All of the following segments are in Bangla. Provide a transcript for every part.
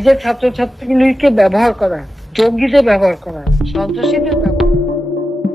যে ছাত্রছাত্রীগুলিকে ব্যবহার করা, জঙ্গিদের ব্যবহার করা, সন্ত্রাসীদের ব্যবহার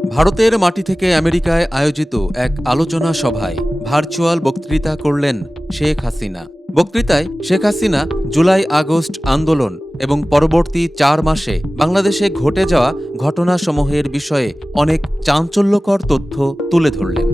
ভারতের মাটি থেকে আমেরিকায় আয়োজিত এক আলোচনা সভায় ভার্চুয়াল বক্তৃতা করলেন শেখ হাসিনা। বক্তৃতায় শেখ হাসিনা জুলাই আগস্ট আন্দোলন এবং পরবর্তী চার মাসে বাংলাদেশে ঘটে যাওয়া ঘটনাসমূহের বিষয়ে অনেক চাঞ্চল্যকর তথ্য তুলে ধরলেন।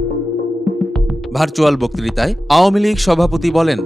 ভার্চুয়াল বক্তৃতায় আওয়ামী লীগ সভাপতি বলেন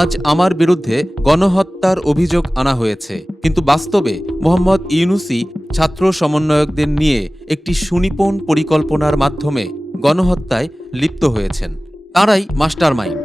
আজ আমার বিরুদ্ধে গণহত্যার অভিযোগ আনা হয়েছে। কিন্তু বাস্তবে মোহাম্মদ ইউনুসি ছাত্র সমন্বয়কদের নিয়ে একটি সুনিপুণ পরিকল্পনার মাধ্যমে গণহত্যায় লিপ্ত হয়েছেন। তারাই মাস্টার মাইন্ড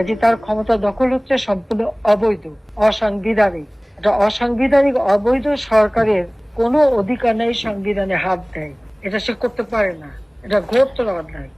এটি তার ক্ষমতা দখল হচ্ছে সম্পূর্ণ অবৈধ, অসাংবিধানিক। এটা অসাংবিধানিক, অবৈধ সরকারের কোনো অধিকার নেই সংবিধানে হাত দেয়। এটা সে করতে পারে না। এটা ঘোরতর অন্যায়।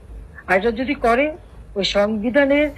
আর এটা যদি করে, ওই সংবিধানের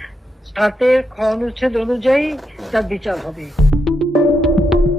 অনুযায়ী তার বিচার হবে।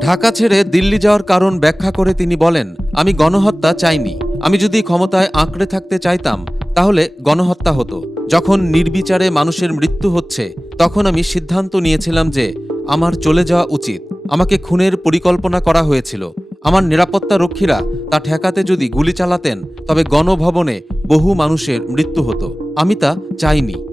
ঢাকা ছেড়ে দিল্লি যাওয়ার কারণ ব্যাখ্যা করে তিনি বলেন, আমি গণহত্যা চাইনি। আমি যদি ক্ষমতায় আঁকড়ে থাকতে চাইতাম, তাহলে গণহত্যা হতো। যখন নির্বিচারে মানুষের মৃত্যু হচ্ছে, তখন আমি সিদ্ধান্ত নিয়েছিলাম যে আমার চলে যাওয়া উচিত। আমাকে খুনের পরিকল্পনা করা হয়েছিল। আমার নিরাপত্তা রক্ষীরা তা ঠেকাতে যদি গুলি চালাতেন, তবে গণভবনে বহু মানুষের মৃত্যু হতো। আমি তা চাইনি।